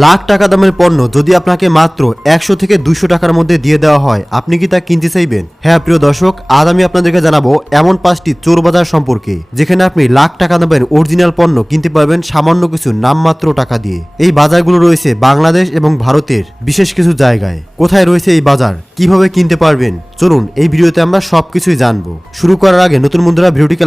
লাখ টাকা দামের পণ্য যদি আপনাকে মাত্র একশো থেকে দুশো টাকার মধ্যে দিয়ে দেওয়া হয়, আপনি কি তা কিনতে চাইবেন? হ্যাঁ প্রিয় দর্শক, আজ আমি আপনাদেরকে জানাব এমন পাঁচটি চোর বাজার সম্পর্কে, যেখানে আপনি লাখ টাকা দামের অরিজিনাল পণ্য কিনতে পারবেন সামান্য কিছু নামমাত্র টাকা দিয়ে। এই বাজারগুলো রয়েছে বাংলাদেশ এবং ভারতের বিশেষ কিছু জায়গায়। কোথায় রয়েছে এই বাজার? কীভাবে কিনতে পারবেন? চলুন, এই ভিডিওতে আমরা সবকিছুই জানব। শুরু করার আগে নতুন বন্ধুরা ভিডিওটিকে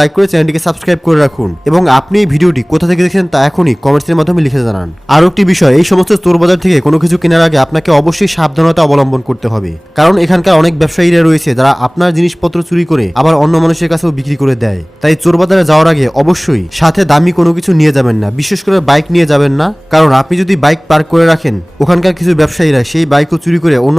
লাইক করে চ্যানেলটিকে সাবস্ক্রাইব করে রাখুন এবং আপনি এই ভিডিওটি কোথা থেকে দেখছেন তা এখনই কমেন্টসের মাধ্যমে লিখে জানান। আরও একটি বিষয়, এই সমস্ত চোর বাজার থেকে কোনো কিছু কেনার আগে আপনাকে অবশ্যই সাবধানতা অবলম্বন করতে হবে। কারণ এখানকার অনেক ব্যবসায়ীরা রয়েছে যারা আপনার জিনিসপত্র চুরি করে আবার অন্য মানুষের কাছেও বিক্রি করে দেয়। তাই চোর বাজারে যাওয়ার আগে অবশ্যই সাথে দামি কোনো কিছু নিয়ে যাবেন না। বিশেষ করে বাইক নিয়ে যাবেন না। কারণ আপনি যদি বাইক পার্ক করে রাখেন, ওখানকার কিছু ব্যবসায়ীরা সেই বাইকও চুরি করে অন্য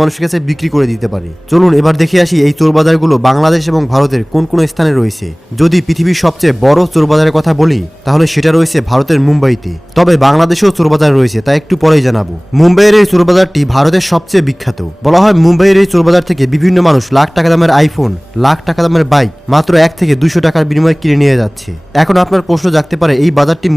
মানুষের কাছে বিক্রি করে দিতে পারে। চলুন এবার দেখে আসি এই চোর বাজারগুলো বাংলাদেশ এবং ভারতের কোন কোন স্থানে রয়েছে। যদি পৃথিবীর সবচেয়ে বড় চোর বাজারের কথা বলি, তাহলে সেটা রয়েছে ভারতের মুম্বাইতে। তবে বাংলাদেশেও চোরবাজার রয়েছে, তা একটু পরেই জানাব। মুম্বাইয়ের এই চোরবাজারটি ভারতের সবচেয়ে বিখ্যাত। বলা হয় মুম্বাইয়ের এই চোর বাজার থেকে বিভিন্ন মানুষ লাখ টাকা দামের আইফোন, লাখ টাকা দামের বাইক মাত্র এক থেকে দুইশো টাকার বিনিময়ে কিনে নিয়ে যাচ্ছে। এখন আপনার প্রশ্ন জাগতে পারে, এই বাজারটি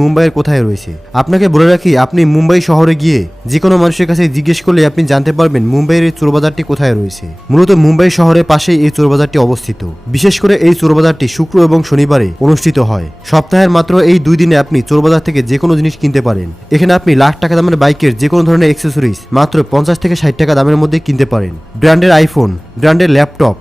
মুম্বাইয়ের কোথায় রয়েছে? আপনাকে বলে রাখি, আপনি মুম্বাই শহরে গিয়ে যে কোনো মানুষের কাছে জিজ্ঞেস করলে আপনি জানতে পারবেন মুম্বাইয়ের এই চোরবাজারটি কোথায় রয়েছে। মূলত মুম্বাই শহরের পাশেই এই চোরবাজারটি অবস্থিত। বিশেষ করে এই চোরবাজারটি শুক্র এবং শনিবারে অনুষ্ঠিত হয়। সপ্তাহের মাত্র এই দুই দিনে আপনি চোরবাজার থেকে যে কোনো জিনিস কিনতে পারেন। এখানে আপনি লাখ টাকা দামের বাইকের যে কোনো ধরনের অ্যাক্সেসরিজ মাত্র পঞ্চাশ থেকে ষাট টাকা দামের মধ্যে কিনতে পারেন। ব্র্যান্ডের আইফোন ব্র্যান্ডের ল্যাপটপ,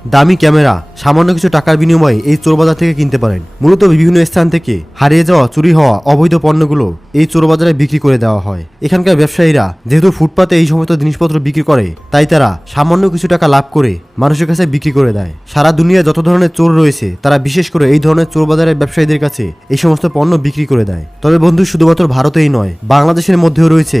দামি ক্যামেরা, সামান্য কিছু টাকার বিনিময়ে এই চোর বাজার থেকে কিনতে পারেন। মূলত বিভিন্ন স্থান থেকে হারিয়ে যাওয়া, চুরি হওয়া অবৈধ পণ্যগুলো এই চোর বাজারে বিক্রি করে দেওয়া হয়। এখানকার ব্যবসায়ীরা যেহেতু ফুটপাতে এই সমস্ত জিনিসপত্র বিক্রি করে, তাই তারা সামান্য কিছু টাকা লাভ করে মানুষের কাছে বিক্রি করে দেয়। সারা দুনিয়া যত ধরনের চোর রয়েছে, তারা বিশেষ করে এই ধরনের চোর বাজারের ব্যবসায়ীদের কাছে এই সমস্ত পণ্য বিক্রি করে দেয়। তবে বন্ধু, শুধুমাত্র ভারতেই নয়, বাংলাদেশের মধ্যেও রয়েছে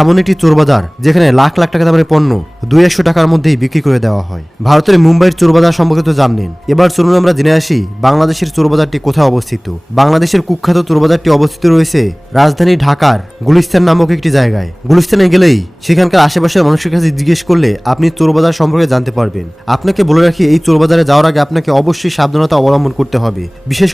এমন একটি চোর বাজার যেখানে লাখ লাখ টাকা দামের পণ্য দুই একশো টাকার মধ্যেই বিক্রি করে দেওয়া হয়। ভারতের মুম্বাইয়ের চোরবাজার সম্পর্কে তো জানলেন। এবার চলুন আমরা জেনে আসি বাংলাদেশের চোরবাজারটি কোথায় অবস্থিত। বাংলাদেশের কুখ্যাত চোরবাজারটি অবস্থিত রয়েছে রাজধানী ঢাকার গুলিস্তান নামক একটি জায়গায়। গুলিস্তানে গেলেই সেখানকার আশেপাশের মানুষের কাছে জিজ্ঞেস করলে আপনি চোরবাজার সম্পর্কে জানতে পারবেন। আপনাকে বলে রাখি, এই চোরবাজারে যাওয়ার আগে আপনাকে অবশ্যই সাবধানতা অবলম্বন করতে হবে। বিশেষ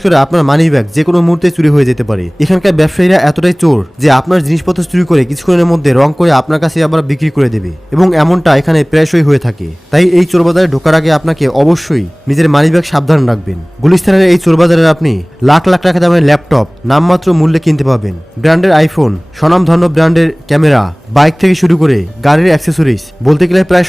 করে আপনার মানি ব্যাগ যে কোনো মুহূর্তে চুরি হয়ে যেতে পারে। এখানকার ব্যবসায়ীরা এতটাই চোর যে আপনার জিনিসপত্র চুরি করে কিছুক্ষণের মধ্যে রং করে আপনার কাছে আবার বিক্রি করে দেবে এবং এমনটা এখানে প্রায়শই হয়ে থাকে। তাই এই চোর বাজারে ঢোকার আগে আপনাকে অবশ্যই নিজের মানি ব্যাগ সাবধান রাখবেন। গুলিস্তানের এই চোর বাজারে আপনি লাখ লাখ টাকা দামের ল্যাপটপ নামমাত্র মূল্যে কিনতে পাবেন। ব্র্যান্ডের আইফোন, স্বনামধন্য ব্র্যান্ডের ক্যামেরা, বাইক থেকে শুরু করে গাড়ির অ্যাক্সেসরিজ, বলতে গেলে প্রায়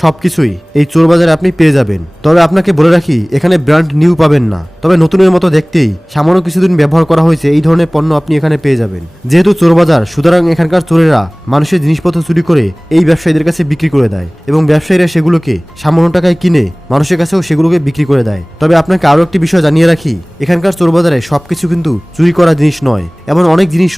সবকিছুই এই চোর বাজারে আপনি পেয়ে যাবেন। তবে আপনাকে বলে রাখি, এখানে ব্র্যান্ড নিউ পাবেন না। তবে নতুনের মতো দেখতেই সামান্য কিছুদিন ব্যবহার করা হয়েছে, এই ধরনের পণ্য আপনি এখানে পেয়ে যাবেন। যেহেতু চোর বাজার সুতরাং এখানকার চোরেরা মানুষের জিনিসপত্র চুরি করে এই ব্যবসায়ীদের কাছে বিক্রি করে দেয় এবং ব্যবসায়ীরা সেগুলোকে সামান্য টাকায় কিনে মানুষের কাছেও সেগুলোকে বিক্রি করে দেয়। তবে আপনাকে আরও একটি বিষয় জানিয়ে রাখি, এখানকার চোর বাজারে সবকিছু কিন্তু চুরি করা জিনিস নয়, এমন অনেক জিনিস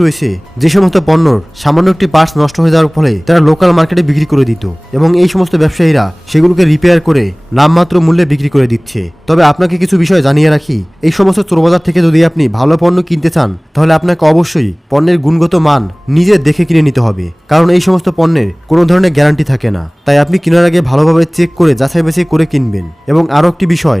রয়েছে, যে সমস্ত পণ্যর সামান্য একটি পার্টস নষ্ট হয়ে যাওয়ার ফলে তারা লোকাল মার্কেটে বিক্রি করে দিত এবং এই সমস্ত ব্যবসায়ীরা সেগুলোকে রিপেয়ার করে নামমাত্র মূল্যে বিক্রি করে দিচ্ছে। তবে আপনাকে কিছু বিষয় জানিয়ে রাখি, এই সমস্ত চোরবাজার থেকে যদি আপনি ভালো পণ্য কিনতে চান, তাহলে আপনাকে অবশ্যই পণ্যের গুণগত মান নিজে দেখে কিনে নিতে হবে, কারণ এই সমস্ত পণ্যের কোনো ধরনের গ্যারান্টি থাকে না। তাই আপনি কেনার আগে ভালোভাবে চেক করে যাচাই বাছাই করে কিনবেন। এবং আরও একটি বিষয়,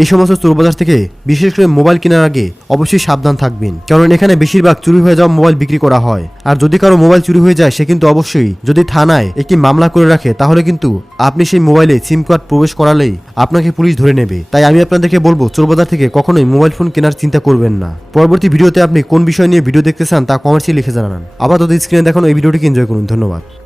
এই সমস্ত চোরবাজার থেকে বিশেষ করে মোবাইল কেনার আগে অবশ্যই সাবধান থাকবেন। কারণ এখানে বেশিরভাগ চুরি হয়ে যাওয়া মোবাইল বিক্রি করা হয়। আর যদি কারও মোবাইল চুরি হয়ে যায়, সে কিন্তু অবশ্যই যদি থানায় একটি মামলা করে রাখে, তাহলে কিন্তু আপনি সেই মোবাইলে সিম কার্ড প্রবেশ করালেই আপনাকে পুলিশ ধরে নেবে। তাই আমি আপনাদেরকে বলব, চোরবাজার থেকে কখনোই মোবাইল ফোন কেনার চিন্তা করবেন না। পরবর্তী ভিডিওতে আপনি কোন বিষয় নিয়ে ভিডিও দেখতে চান, তা কমেন্টসে লিখে জানান। আপাতত স্ক্রিনে দেখানো এই ভিডিওটিকে এনজয় করুন। ধন্যবাদ।